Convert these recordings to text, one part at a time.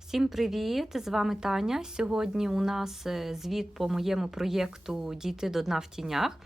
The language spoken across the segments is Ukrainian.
Всім привіт! З вами Таня. Сьогодні у нас е, звіт по моєму проєкту Дійти до дна в тінях.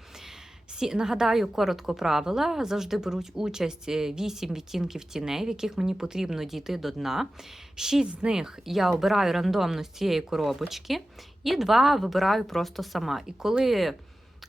Нагадаю коротко правила. Завжди беруть участь 8 відтінків тіней, в яких мені потрібно дійти до дна. 6 з них я обираю рандомно з цієї коробочки, і 2 вибираю просто сама. І коли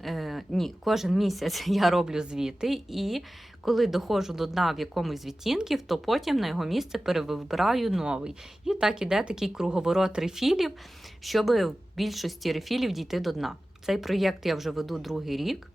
е, ні, кожен місяць я роблю звіти, і коли доходжу до дна в якомусь з відтінків, то потім на його місце перевибираю новий. І так іде такий круговорот рефілів, щоб в більшості рефілів дійти до дна. Цей проєкт я вже веду другий рік.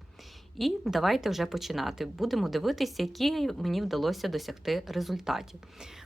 І давайте вже починати. Будемо дивитися, які мені вдалося досягти результатів.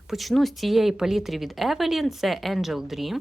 Почну з цієї палітри від Evelyn, це Angel Dream.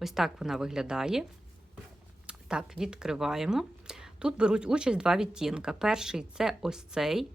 Ось так вона виглядає. Так, відкриваємо. Тут беруть участь два відтінка. Перший це ось цей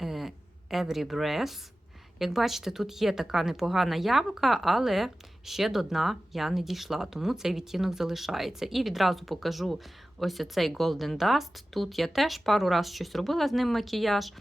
е, Every Breath. Як бачите, тут є така непогана ямка, але ще до дна я не дійшла, тому цей відтінок залишається. І відразу покажу ось оцей Golden Dust. Тут я теж пару разів щось робила з ним макіяж,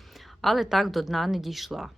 але так до дна не дійшла.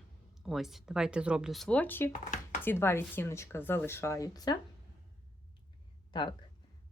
Ось, давайте зроблю свочі. Ці два відтіночка залишаються. Так,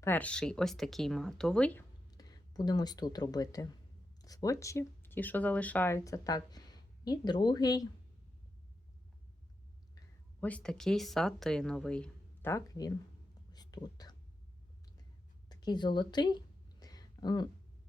перший ось такий матовий. Будемо ось тут робити свочі, ті, що залишаються. Так. І другий ось такий сатиновий. Так, він ось тут. Такий золотий.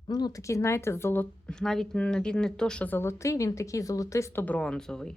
Ну, такий, знаєте, золот... навіть він не то, що золотий, він такий золотисто-бронзовий.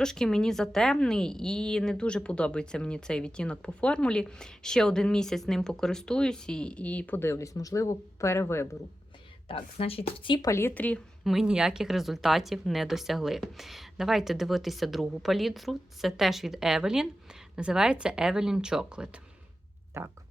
Трошки мені затемний і не дуже подобається мені цей відтінок по формулі. Ще один місяць ним покористуюсь і, і подивлюсь, можливо, перевиберу. Так, значить, в цій палітрі ми ніяких результатів не досягли. Давайте дивитися другу палітру. Це теж від Evelyn. Називається Evelyn Chocolate. Так.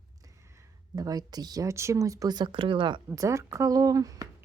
Давайте я чимось би закрила дзеркало.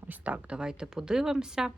Ось так, давайте подивимося.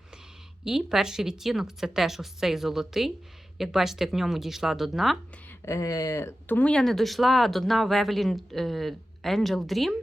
І перший відтінок це теж ось цей золотий. Як бачите, в ньому дійшла до дна. Е, Тому я не дійшла до дна в Evelyn е, Angel Dream,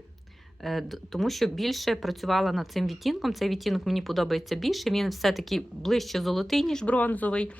е, тому що більше працювала над цим відтінком. Цей відтінок мені подобається більше. Він все-таки ближче золотий, ніж бронзовий.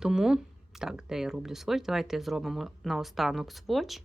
Тому, так, де я роблю сводч? Давайте зробимо наостанок сводч.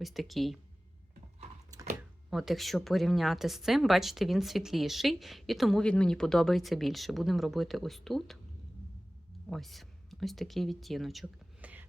Ось такий. От, якщо порівняти з цим, бачите, він світліший, і тому він мені подобається більше. Будемо робити ось тут. Ось ось такий відтіночок.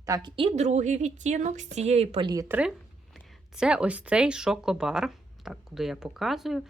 Так, і другий відтінок з цієї палітри це ось цей шокобар. Так, куди я показую.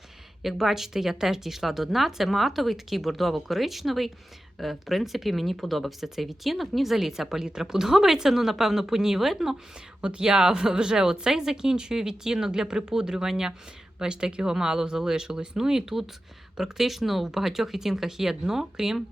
Як бачите, я теж дійшла до дна. Це матовий, такий бордово-коричневий. В принципі, мені подобався цей відтінок. Мені взагалі ця палітра подобається, ну, напевно, по ній видно. От я вже оцей закінчую відтінок для припудрювання. Бачите, як його мало залишилось. Ну і тут практично в багатьох відтінках є дно, крім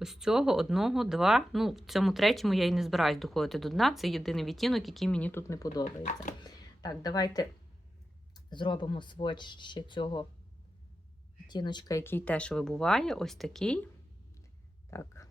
ось цього, одного, два. Ну, в цьому третьому я і не збираюсь доходити до дна. Це єдиний відтінок, який мені тут не подобається. Так, давайте зробимо сводч ще цього відтіночка, який теж вибуває. Ось такий. Так.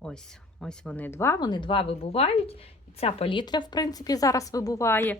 Ось ось вони два. Вони два вибувають. Ця палітра, в принципі, зараз вибуває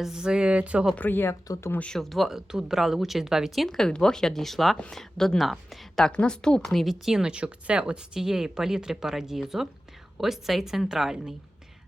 з цього проєкту, тому що вдво... тут брали участь два відтінки, і вдвох я дійшла до дна. Так, наступний відтіночок це от з цієї палітри Парадізо. Ось цей центральний.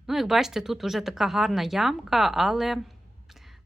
Ну, як бачите, тут вже така гарна ямка, але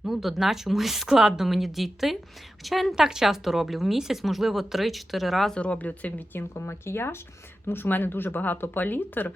ну, до дна чомусь складно мені дійти. Хоча я не так часто роблю в місяць, можливо, 3-4 рази роблю цим відтінком макіяж, тому що в мене дуже багато палітр.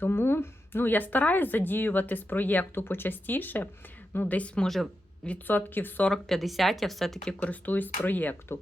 Тому ну, я стараюсь задіювати з проєкту почастіше. Ну, Десь, може, відсотків 40-50 я все-таки користуюсь проєкту.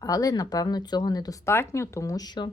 Але, напевно, цього недостатньо, тому що,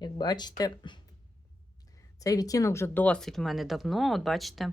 як бачите, цей відтінок вже досить в мене давно. От бачите,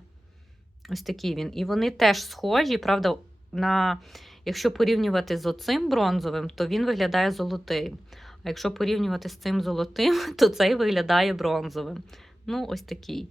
ось такий він. І вони теж схожі, правда, на, якщо порівнювати з оцим бронзовим, то він виглядає золотим. А якщо порівнювати з цим золотим, то цей виглядає бронзовим. Ну, ось такий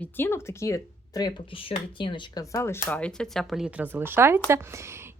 відтінок. Такі три поки що відтіночка залишаються. Ця палітра залишається.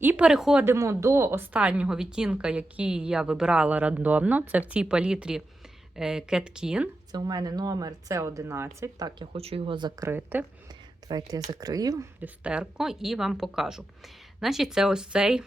І переходимо до останнього відтінка, який я вибирала рандомно. Це в цій палітрі Кеткін. Це у мене номер С11. Так, я хочу його закрити. Давайте я закрию люстерко і вам покажу. Значить, це ось цей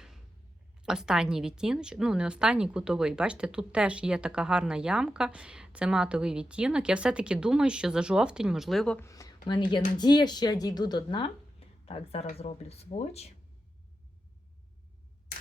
Останній відтіночок, ну не останній кутовий. Бачите, тут теж є така гарна ямка, це матовий відтінок. Я все-таки думаю, що за жовтень, можливо, в мене є надія, що я дійду до дна. Так, зараз зроблю сводч.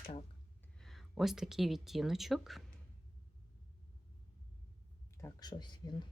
Так, ось такий відтіночок. Так, щось він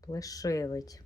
плешивить.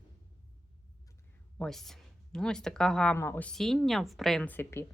Ось. Ну, ось така гама осіння, в принципі.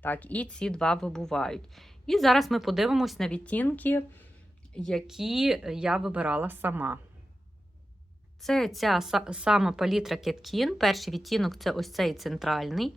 Так, і ці два вибувають. І зараз ми подивимось на відтінки, які я вибирала сама. Це ця сама палітра Кеткін. Перший відтінок це ось цей центральний.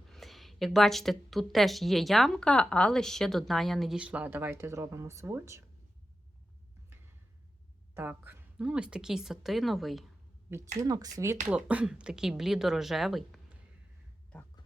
Як бачите, тут теж є ямка, але ще до дна я не дійшла. Давайте зробимо сводч. Так, ну ось такий сатиновий відтінок, світло, такий блідорожевий. Так,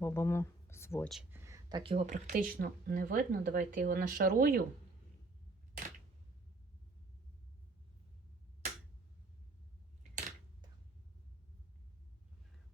робимо сводч. Так, його практично не видно. Давайте його нашарую.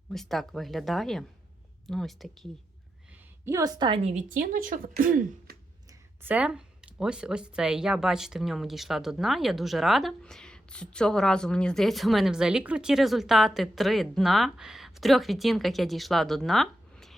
Ось так виглядає. Ну, ось такий. І останній відтіночок це ось ось цей. Я, бачите, в ньому дійшла до дна. Я дуже рада. Цього разу, мені здається, у мене взагалі круті результати. Три дна. В трьох відтінках я дійшла до дна.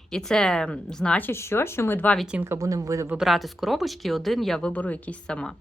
І це значить, що, що ми два відтінка будемо вибирати з коробочки, і один я виберу якийсь сама.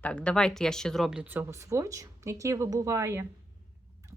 Так, давайте я ще зроблю цього сводч, який вибуває.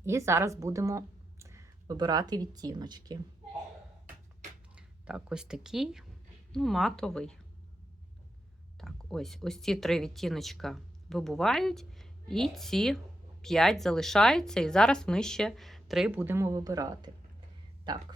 І зараз будемо вибирати відтіночки. Так, ось такий, ну, матовий. Так, ось, ось ці три відтіночка вибувають, і ці п'ять залишаються. І зараз ми ще три будемо вибирати. Так.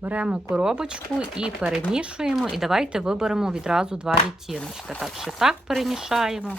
Беремо коробочку і перемішуємо. І давайте виберемо відразу два відтіночка. Так, ще так перемішаємо.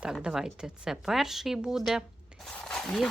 Так, давайте. Це перший буде. І.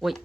Ой,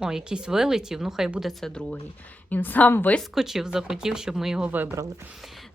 о, якийсь вилетів, ну хай буде це другий. Він сам вискочив, захотів, щоб ми його вибрали.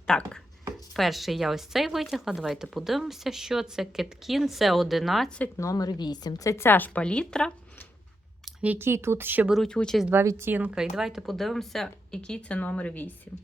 Так, перший я ось цей витягла. Давайте подивимося, що це. Кеткін, це 11, номер 8. Це ця ж палітра, в якій тут ще беруть участь два відтінка. І давайте подивимося, який це номер 8.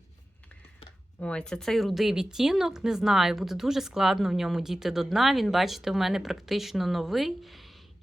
Ой, це цей рудий відтінок, не знаю, буде дуже складно в ньому дійти до дна. Він, бачите, у мене практично новий.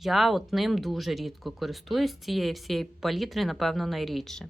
Я от ним дуже рідко користуюсь цієї всієї палітри, напевно, найрідше.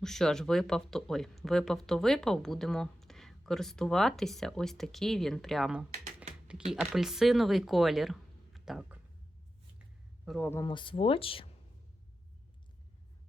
Ну що ж, випав то ой, випав, то випав, будемо користуватися. Ось такий він прямо. Такий апельсиновий колір. Так, робимо сводч.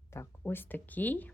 Так, ось такий.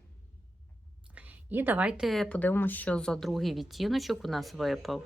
І давайте подивимося, що за другий відтіночок у нас випав.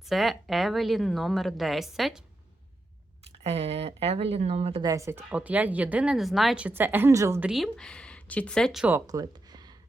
Це Евелін номер 10. Е, Евелін номер 10. От я єдине не знаю, чи це Angel Dream, чи це Chocolate.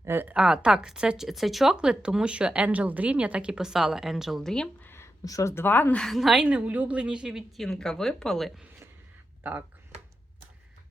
Е, А, так, це, це Chocolate, тому що Angel Dream, я так і писала Angel Dream. Ну що ж, два найнеулюбленіші відтінка випали. Так.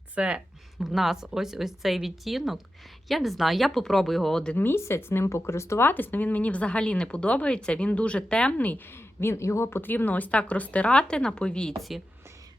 Це в нас ось ось цей відтінок. Я не знаю, я попробую його один місяць ним покористуватись, але він мені взагалі не подобається. Він дуже темний. Він, Його потрібно ось так розтирати на повіці,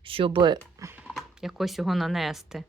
щоб якось його нанести.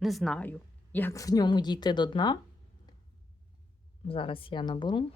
Не знаю, як в ньому дійти до дна. Зараз я наберу.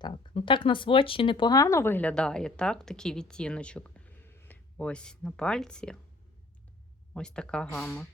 Так, ну так на сводчі непогано виглядає, так? Такий відтіночок. Ось на пальці. Ось така гама.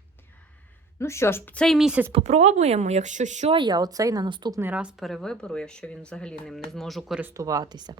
Ну що ж, цей місяць попробуємо. Якщо що, я оцей на наступний раз перевиберу, якщо він взагалі ним не зможу користуватися.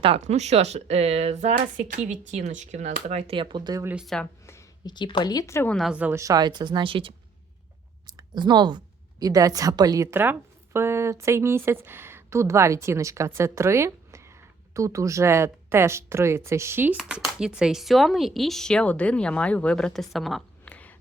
Так, ну що ж, е, зараз які відтіночки в нас? Давайте я подивлюся, які палітри у нас залишаються. Значить, знов іде ця палітра цей місяць. Тут два відтіночка це три. Тут уже теж три це шість, і цей сьомий, і ще один я маю вибрати сама.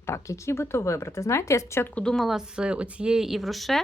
Так, який би то вибрати? Знаєте, я спочатку думала з оцієї Івроше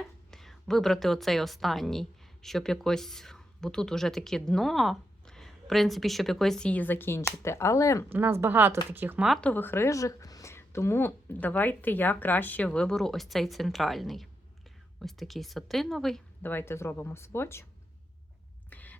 вибрати оцей останній, щоб якось, бо тут уже таке дно, в принципі, щоб якось її закінчити. Але в нас багато таких матових, рижих, тому давайте я краще виберу ось цей центральний. Ось такий сатиновий. Давайте зробимо сводч.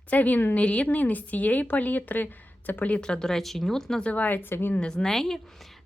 Це він не рідний, не з цієї палітри. Це палітра, до речі, нюд називається, він не з неї.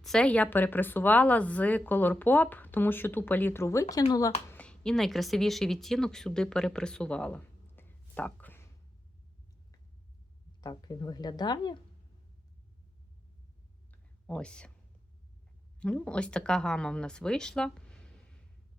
Це я перепресувала з Colourpop, тому що ту палітру викинула і найкрасивіший відтінок сюди перепресувала. Так. Так він виглядає. Ось. Ну, ось така гама в нас вийшла.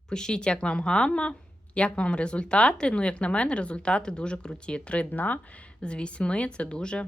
Пишіть, як вам гамма, як вам результати. Ну, як на мене, результати дуже круті. Три дна з вісьми це дуже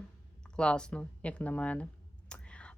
класно, як на мене.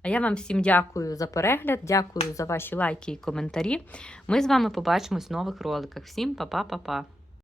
А я вам всім дякую за перегляд, дякую за ваші лайки і коментарі. Ми з вами побачимось в нових роликах. Всім па-па-па-па!